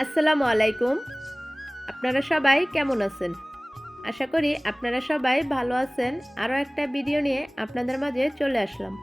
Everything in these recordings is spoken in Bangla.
আসসালামু আলাইকুম। আপনারা সবাই কেমন আছেন? আশা করি আপনারা সবাই ভালো আছেন। আরও একটা ভিডিও নিয়ে আপনাদের মাঝে চলে আসলাম।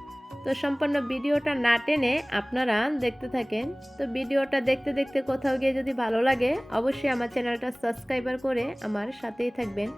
তো সম্পূর্ণ ভিডিওটা না টেনে আপনারা দেখতে থাকেন। তো ভিডিওটা দেখতে দেখতে কোথাও গিয়ে যদি ভালো লাগে, অবশ্যই আমার চ্যানেলটা সাবস্ক্রাইবার করে আমার সাথেই থাকবেন।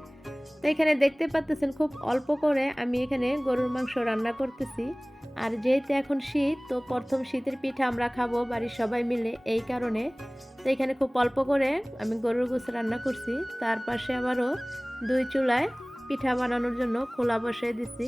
তো এখানে দেখতে পাচ্তেছেন খুব অল্প করে আমি এখানে গরুর মাংস রান্না করতেছি। আর যেহেতু এখন শীত, তো প্রথম শীতের পিঠা আমরা খাব বাড়ির সবাই মিলে এই কারণে। তো এখানে খুব অল্প করে আমি গরুর গোস রান্না করছি। তার পাশে আবারও দুই চুলায় পিঠা বানানোর জন্য খোলা বসিয়ে দিছি।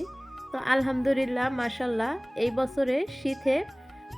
তো আলহামদুলিল্লাহ মাসাল্লাহ এই বছরে শীতে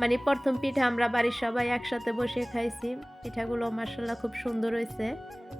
মানে প্রথম পিঠা আমরা বাড়ির সবাই একসাথে বসে খাইছি। পিঠাগুলো মাসাল্লাহ খুব সুন্দর হয়েছে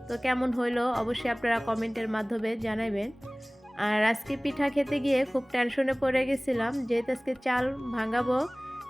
তো কেমন হইল অবশ্যই আপনারা কমেন্টের মাধ্যমে জানাবেন আর আজকে পিঠা খেতে গিয়ে খুব টেনশনে পড়ে গেছিলাম, যেহেতু আজকে চাল ভাঙাবো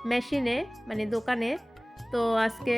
মেশিনে মানে দোকানে। তো আজকে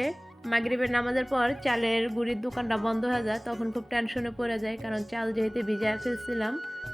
মাগরিবের নামাজের পর চালের গুড়ির দোকানটা বন্ধ হয়ে যায়, তখন খুব টেনশনে পড়ে যায়, কারণ চাল যেহেতু ভিজায় ফেলছিলাম,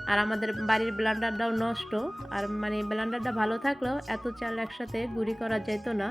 আর আমাদের বাড়ির ব্লান্ডারটাও নষ্ট, আর মানে ব্লান্ডারটা ভালো থাকলেও এত চাল একসাথে গুড়ি করা যেত না।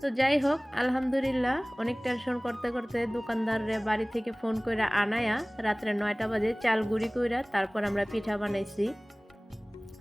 তো যাই হোক, আলহামদুলিল্লাহ, অনেক টেনশন করতে করতে দোকানদাররে বাড়ি থেকে ফোন করে আনায়া রাত্রে নয়টা বাজে চাল গুঁড়ি কইরা তারপর আমরা পিঠা বানাইছি।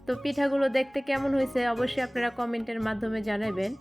তো পিঠাগুলো দেখতে কেমন হয়েছে অবশ্যই আপনারা কমেন্টের মাধ্যমে জানাবেন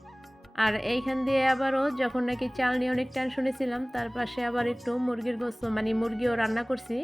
আর এইখান দিয়ে আবারও যখন নাকি চাল নিয়ে অনেক টেনশনে ছিলাম, তার পাশে আবার একটু মুরগির গোস্ত মানে মুরগিও রান্না করছি।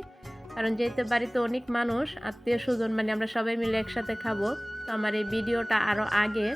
কারণ যেহেতু বাড়িতে অনেক মানুষ, আত্মীয় স্বজন মানে আমরা সবাই মিলে একসাথে খাব, তো আমার এই ভিডিওটা আরও আগে।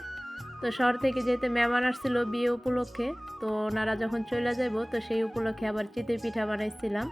তো শহর থেকে যেহেতু মেহমান আসছিল বিয়ে উপলক্ষে, তো ওনারা যখন চলে যাব তো সেই উপলক্ষে আবার চিতে পিঠা বানাইছিলাম।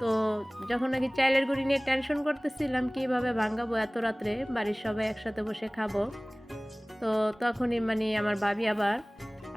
তো যখন নাকি চাইলের গুড়ি নিয়ে টেনশন করতেছিলাম, কীভাবে ভাঙাবো এত রাত্রে, বাড়ির সবাই একসাথে বসে খাব। তো তখনই মানে আমার ভাবি আবার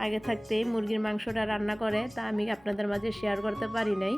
আগে থাকতেই মুরগির মাংসটা রান্না করে, তা আমি আপনাদের মাঝে শেয়ার করতে পারি নাই।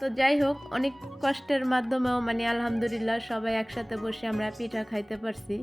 তো যাই হোক, অনেক কষ্টের মাধ্যমেও মানে আলহামদুলিল্লাহ সবাই একসাথে বসে আমরা পিঠা খাইতে পারছি।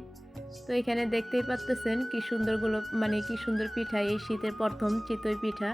তো এখানে দেখতেই পাচ্তেছেন কি সুন্দরগুলো মানে কি সুন্দর পিঠা, এই শীতের প্রথম চিতই পিঠা।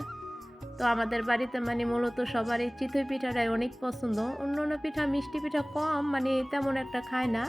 তো আমাদের বাড়িতে মানে মূলত সবার এই চিতই পিঠাটাই অনেক পছন্দ। অন্য অন্য পিঠা, মিষ্টি পিঠা কম মানে তেমন একটা খায় না।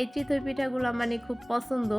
এই চিতই পিঠাগুলো মানে খুব পছন্দ।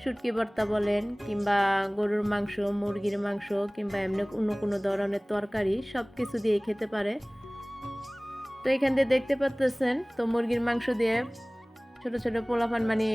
শুটকি ভর্তা বলেন কিংবা গরুর মাংস, মুরগির মাংস কিংবা এমনি অন্য কোনো ধরনের তরকারি সব কিছু দিয়ে খেতে পারে। তো এখান দিয়ে দেখতে পাচ্তেছেন তো মুরগির মাংস দিয়ে ছোট ছোট পোলাপান মানে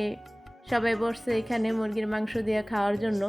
সবাই বসছে এখানে মুরগির মাংস দিয়ে খাওয়ার জন্য।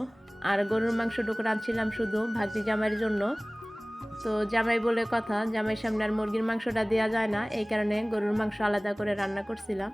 আর গরুর মাংস মাংসটুকু রাঁধছিলাম শুধু ভাগ্নি জামাইয়ের জন্য। তো জামাই বলে কথা জামাইয়ের সামনে আর মুরগির মাংসটা দেওয়া যায় না, এই কারণে গরুর মাংস আলাদা করে রান্না করছিলাম।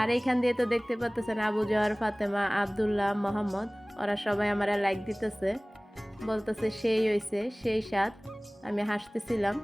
আর এইখান দিয়ে তো দেখতে পাচ্তেছেন আবু জোয়ার, ফাতেমা, আবদুল্লাহ, মোহাম্মদ। ওরা সবাই আমার লাইক দিতেছে। বলতেছে, সেই হয়েছে সেই স্বাদ। আমি হাসতেছিলাম।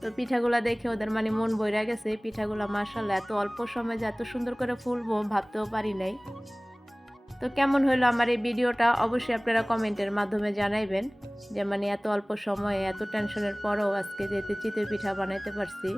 তো পিঠাগুলা দেখে ওদের মানে মন বইরা গেছে। পিঠাগুলা মাসাল্লাহ এত অল্প সময় যে এত সুন্দর করে ফুলবো, ভাবতেও পারি নাই। তো কেমন হলো আমার এই ভিডিওটা? অবশ্যই আপনারা কমেন্টের মাধ্যমে জানাইবেন যে মানে এত অল্প সময়ে, এত টেনশনের পরও আজকে যেতে চিতই পিঠা বানাইতে পারছি।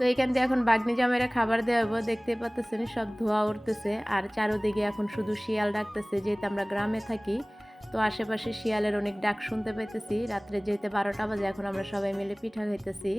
তো এখান থেকে এখন বাগনি জামাইরা খাবার দেওয়াবো দেখতে পাচ্তেছেন সব ধোয়া উঠতেছে। আর চারোদিকে এখন শুধু শিয়াল ডাকতেছে, যেহেতু আমরা গ্রামে থাকি, তো আশেপাশে শিয়ালের অনেক ডাক শুনতে পাইতেছি। রাত্রে যেহেতু বারোটা বাজে, এখন আমরা সবাই মিলে পিঠা খাইতেছি।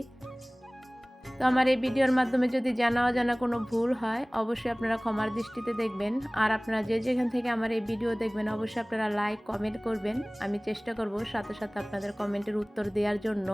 তো আমার এই ভিডিওর মাধ্যমে যদি জানা অজানা কোনো ভুল হয়, অবশ্যই আপনারা ক্ষমার দৃষ্টিতে দেখবেন। আর আপনারা যে যেখান থেকে আমার এই ভিডিও দেখবেন, অবশ্যই আপনারা লাইক, কমেন্ট করবেন। আমি চেষ্টা করব সাথে সাথে আপনাদের কমেন্টের উত্তর দেওয়ার জন্য।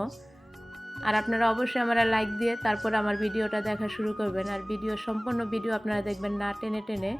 আর আপনারা অবশ্যই আমরা লাইক দিয়ে তারপর আমার ভিডিওটা দেখা শুরু করবেন। আর ভিডিও, সম্পূর্ণ ভিডিও আপনারা দেখবেন না টেনে টেনে,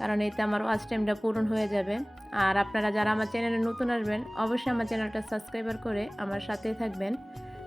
কারণ এতে আমার ওয়াচ টাইমটা পূরণ হয়ে যাবে। আর আপনারা যারা আমার চ্যানেলে নতুন আসবেন, অবশ্যই আমার চ্যানেলটা সাবস্ক্রাইবার করে আমার সাথেই থাকবেন।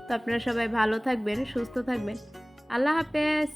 তো আপনারা সবাই ভালো থাকবেন, সুস্থ থাকবেন। আল্লাহ হাফেজ!